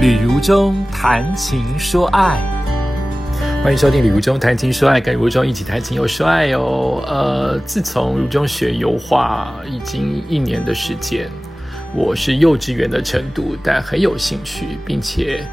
旅如中谈情说爱，欢迎收听旅如中谈情说爱，跟如中一起谈情又说爱哦。呃，自从如中学油画已经一年的时间，我是幼稚园的程度，但很有兴趣，并且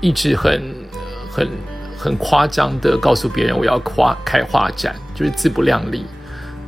一直很很很夸张的告诉别人我要夸开画展，就是自不量力。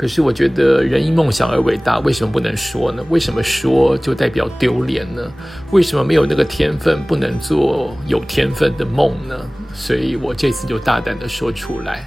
可是我觉得人因梦想而伟大，为什么不能说呢？为什么说就代表丢脸呢？为什么没有那个天分不能做有天分的梦呢？所以我这次就大胆的说出来。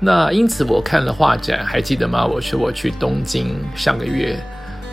那因此我看了画展，还记得吗？我说我去东京上个月，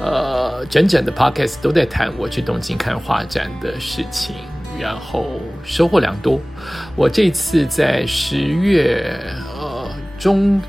呃，整整的 podcast 都在谈我去东京看画展的事情，然后收获良多。我这次在十月呃中。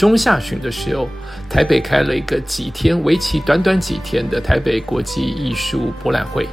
中下旬的时候，台北开了一个几天，为期短短几天的台北国际艺术博览会。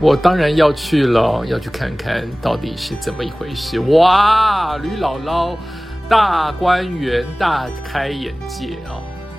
我当然要去了，要去看看到底是怎么一回事。哇，吕姥姥大观园，大开眼界啊！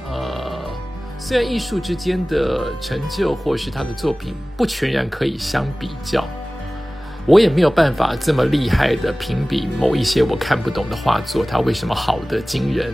呃，虽然艺术之间的成就或是他的作品不全然可以相比较，我也没有办法这么厉害的评比某一些我看不懂的画作，它为什么好的惊人。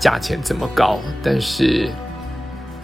价钱这么高，但是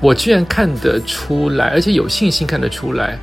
我居然看得出来，而且有信心看得出来，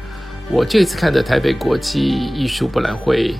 我这次看的台北国际艺术博览会，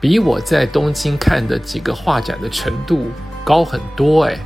比我在东京看的几个画展的程度高很多。哎，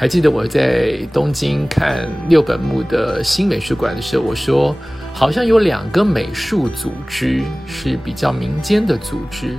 还记得我在东京看六本木的新美术馆的时候，我说好像有两个美术组织是比较民间的组织，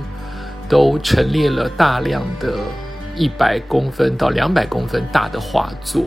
都陈列了大量的。一百公分到两百公分大的画作，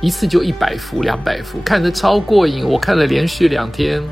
一次就一百幅、两百幅，看得超过瘾。我看了连续两天。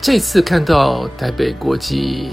这次看到台北国际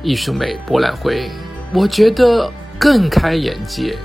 艺术美博览会，我觉得更开眼界，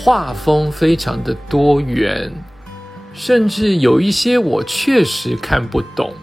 画风非常的多元，甚至有一些我确实看不懂，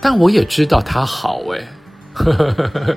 但我也知道它好哎，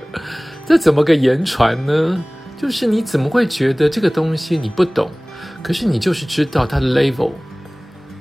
这怎么个言传呢？就是你怎么会觉得这个东西你不懂？可是你就是知道它的 level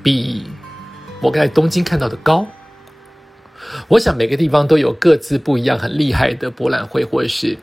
比我在东京看到的高。我想每个地方都有各自不一样很厉害的博览会或者是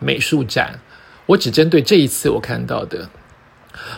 美术展。我只针对这一次我看到的，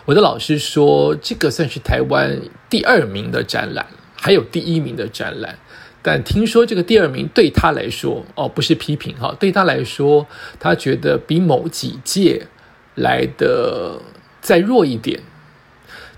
我的老师说这个算是台湾第二名的展览，还有第一名的展览。但听说这个第二名对他来说，哦，不是批评哈，对他来说，他觉得比某几届来的再弱一点。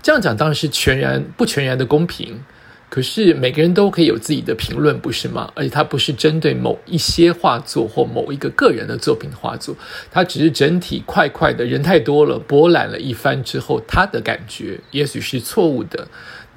这样讲当然是全然不全然的公平，可是每个人都可以有自己的评论，不是吗？而且他不是针对某一些画作或某一个个人的作品的画作，他只是整体快快的人太多了，博览了一番之后，他的感觉也许是错误的。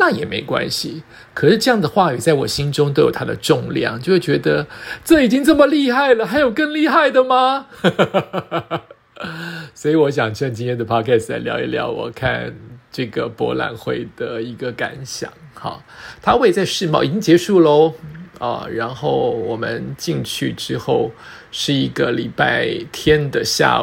那也没关系，可是这样的话语在我心中都有它的重量，就会觉得这已经这么厉害了，还有更厉害的吗？所以我想趁今天的 podcast 来聊一聊我看这个博览会的一个感想。好，他位在世贸已经结束喽啊，然后我们进去之后是一个礼拜天的下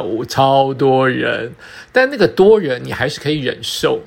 午，超多人，但那个多人你还是可以忍受。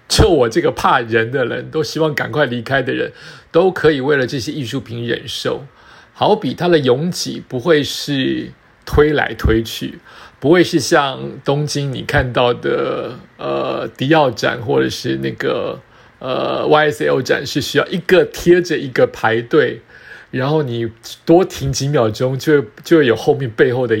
就我这个怕人的人，都希望赶快离开的人，都可以为了这些艺术品忍受。好比它的拥挤不会是推来推去，不会是像东京你看到的呃迪奥展或者是那个呃 YSL 展是需要一个贴着一个排队。然后你多停几秒钟，就就有后面背后的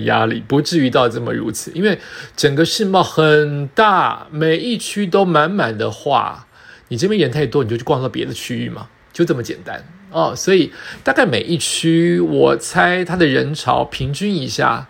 压力，不至于到这么如此。因为整个世贸很大，每一区都满满的话，你这边人太多，你就去逛到别的区域嘛，就这么简单哦。所以大概每一区，我猜它的人潮平均一下，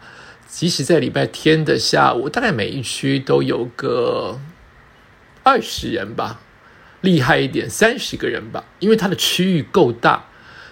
即使在礼拜天的下午，大概每一区都有个二十人吧，厉害一点三十个人吧，因为它的区域够大。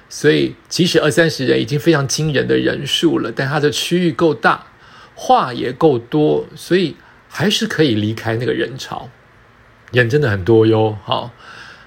所以，即使二三十人已经非常惊人的人数了，但它的区域够大，话也够多，所以还是可以离开那个人潮。人真的很多哟。好，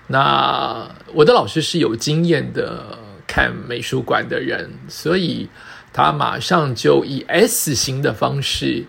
那我的老师是有经验的看美术馆的人，所以他马上就以 S 型的方式，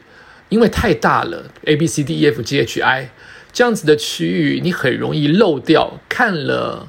因为太大了，A B C D E F G H I 这样子的区域，你很容易漏掉看了。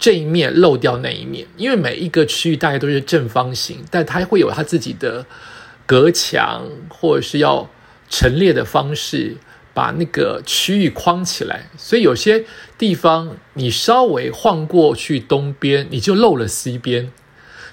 这一面漏掉那一面，因为每一个区域大概都是正方形，但它会有它自己的隔墙，或者是要陈列的方式，把那个区域框起来。所以有些地方你稍微晃过去东边，你就漏了西边；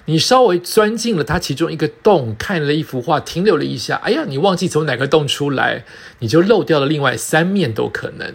你稍微钻进了它其中一个洞，看了一幅画，停留了一下，哎呀，你忘记从哪个洞出来，你就漏掉了另外三面都可能。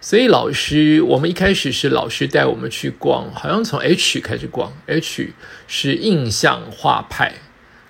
所以老师，我们一开始是老师带我们去逛，好像从 H 开始逛，H 是印象画派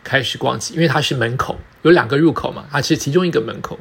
开始逛起，因为它是门口有两个入口嘛，它是其中一个门口，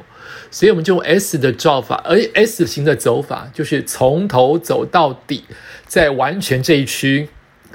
所以我们就用 S 的照法，而 S 型的走法就是从头走到底，在完全这一区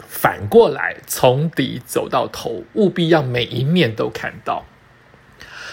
反过来从底走到头，务必要每一面都看到。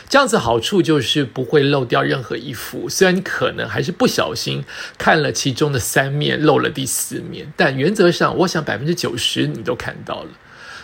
这样子好处就是不会漏掉任何一幅，虽然你可能还是不小心看了其中的三面，漏了第四面，但原则上，我想百分之九十你都看到了。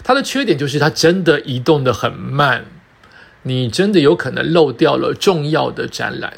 它的缺点就是它真的移动的很慢，你真的有可能漏掉了重要的展览。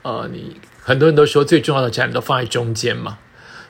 呃，你很多人都说最重要的展览都放在中间嘛，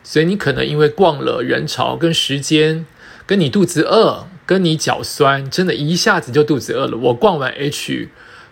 所以你可能因为逛了人潮跟时间，跟你肚子饿，跟你脚酸，真的一下子就肚子饿了。我逛完 H。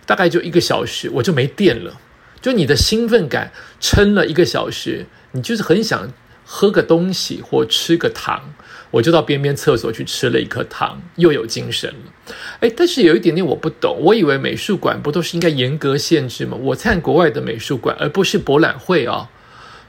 大概就一个小时，我就没电了。就你的兴奋感撑了一个小时，你就是很想喝个东西或吃个糖，我就到边边厕所去吃了一颗糖，又有精神了。哎，但是有一点点我不懂，我以为美术馆不都是应该严格限制吗？我看国外的美术馆，而不是博览会啊，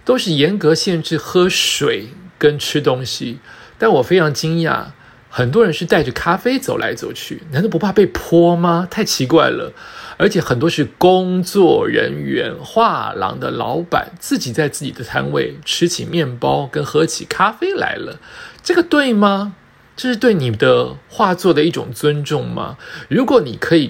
都是严格限制喝水跟吃东西。但我非常惊讶，很多人是带着咖啡走来走去，难道不怕被泼吗？太奇怪了。而且很多是工作人员、画廊的老板自己在自己的摊位吃起面包跟喝起咖啡来了，这个对吗？这是对你的画作的一种尊重吗？如果你可以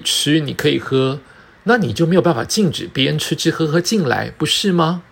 吃，你可以喝，那你就没有办法禁止别人吃吃喝喝进来，不是吗？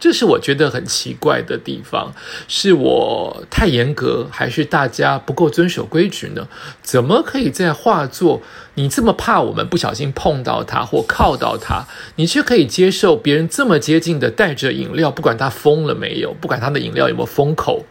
这是我觉得很奇怪的地方，是我太严格，还是大家不够遵守规矩呢？怎么可以在画作你这么怕我们不小心碰到它或靠到它，你却可以接受别人这么接近的带着饮料，不管他封了没有，不管他的饮料有没有封口，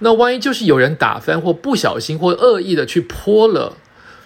那万一就是有人打翻或不小心或恶意的去泼了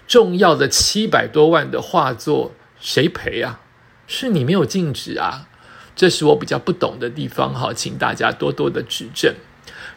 重要的七百多万的画作，谁赔啊？是你没有禁止啊？这是我比较不懂的地方，哈，请大家多多的指正。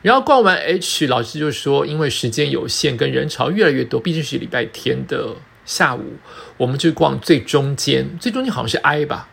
然后逛完 H，老师就说，因为时间有限，跟人潮越来越多，毕竟是礼拜天的下午，我们就逛最中间。最中间好像是 I 吧，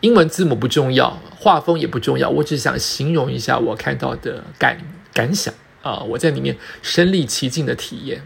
英文字母不重要，画风也不重要，我只想形容一下我看到的感感想啊，我在里面身临其境的体验。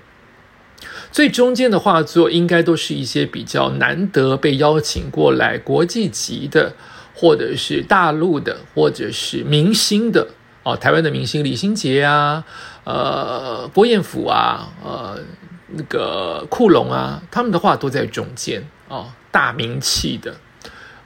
最中间的画作应该都是一些比较难得被邀请过来国际级的。或者是大陆的，或者是明星的哦，台湾的明星李心洁啊，呃，郭彦甫啊，呃，那个库龙啊，他们的画都在中间哦，大名气的，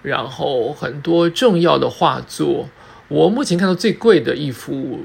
然后很多重要的画作，我目前看到最贵的一幅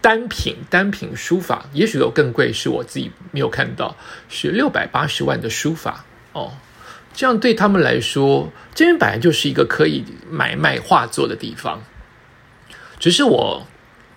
单品单品书法，也许有更贵，是我自己没有看到，是六百八十万的书法哦。这样对他们来说，这边本来就是一个可以买卖画作的地方。只是我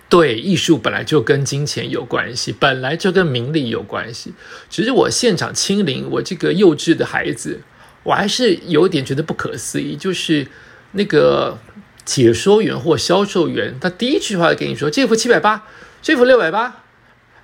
对艺术本来就跟金钱有关系，本来就跟名利有关系。只是我现场亲临，我这个幼稚的孩子，我还是有点觉得不可思议。就是那个解说员或销售员，他第一句话跟你说：“这幅七百八，这幅六百八，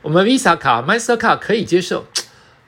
我们 Visa 卡、Master 卡可以接受。”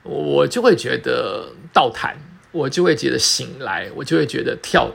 我就会觉得倒谈。我就会觉得醒来，我就会觉得跳，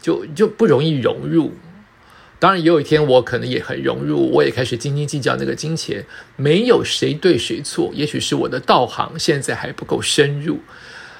就就不容易融入。当然，也有一天我可能也很融入，我也开始斤斤计较那个金钱。没有谁对谁错，也许是我的道行现在还不够深入。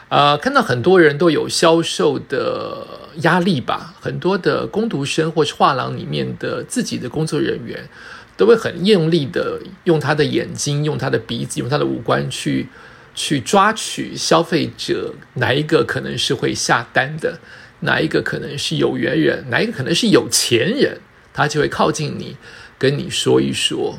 呃，看到很多人都有销售的压力吧，很多的工读生或是画廊里面的自己的工作人员，都会很用力的用他的眼睛、用他的鼻子、用他的五官去。去抓取消费者哪一个可能是会下单的，哪一个可能是有缘人，哪一个可能是有钱人，他就会靠近你，跟你说一说。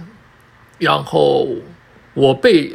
然后我被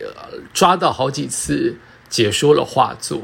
抓到好几次解说了画作，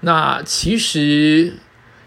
那其实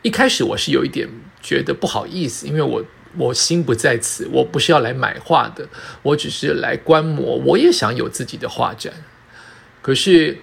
一开始我是有一点觉得不好意思，因为我我心不在此，我不是要来买画的，我只是来观摩。我也想有自己的画展，可是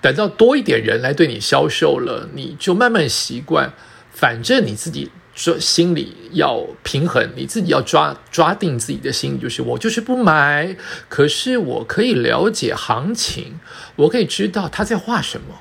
等到多一点人来对你销售了，你就慢慢习惯。反正你自己说心里要平衡，你自己要抓抓定自己的心，就是我就是不买。可是我可以了解行情，我可以知道他在画什么，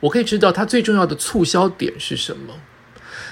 我可以知道他最重要的促销点是什么。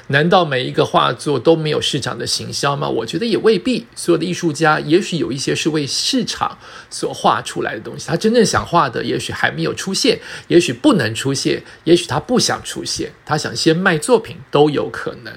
难道每一个画作都没有市场的行销吗？我觉得也未必。所有的艺术家，也许有一些是为市场所画出来的东西，他真正想画的，也许还没有出现，也许不能出现，也许他不想出现，他想先卖作品都有可能。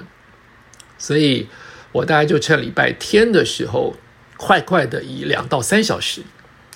所以，我大概就趁礼拜天的时候，快快的以两到三小时，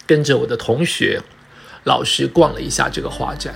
跟着我的同学、老师逛了一下这个画展。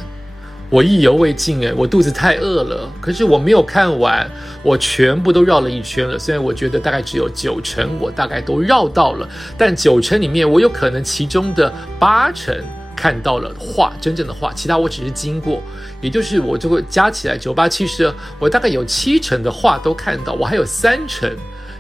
我意犹未尽哎，我肚子太饿了。可是我没有看完，我全部都绕了一圈了。虽然我觉得大概只有九成，我大概都绕到了，但九成里面，我有可能其中的八成看到了画，真正的画，其他我只是经过。也就是我就会加起来九八七十二，我大概有七成的画都看到，我还有三成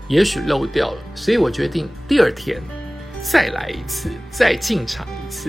也许漏掉了。所以我决定第二天再来一次，再进场一次。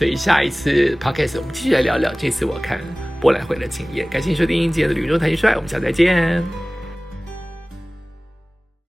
所以下一次 podcast 我们继续来聊聊这次我看博览会的经验。感谢收听今天的旅中谈情说爱，我们下次再见。